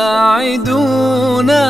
ساعدونا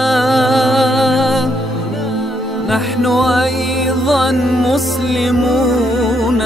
نحن أيضا مسلمون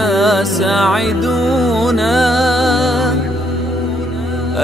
ساعدونا.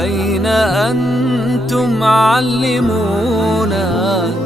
أين أنتم علمونا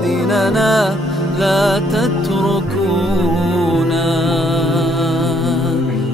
ديننا لا تتركونا.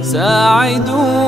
ساعدونا.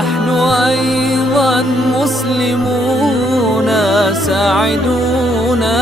نحن أيضا مسلمون ساعدونا.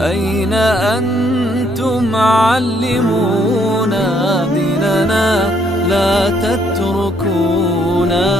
أين أنتم؟ علمونا ديننا لا تتركونا.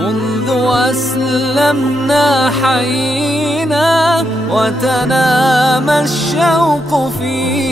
منذ أسلمنا حينا وتنام الشوق فينا.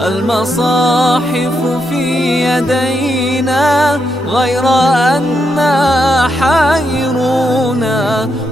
المصاحف في يدينا غير أنا حائرون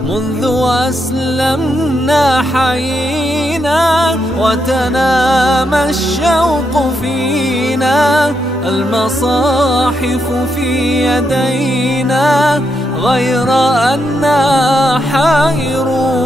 منذ أسلمنا حينا وتنام الشوق فينا المصاحف في يدينا غير أنا حائرون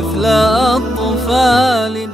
مثل أطفال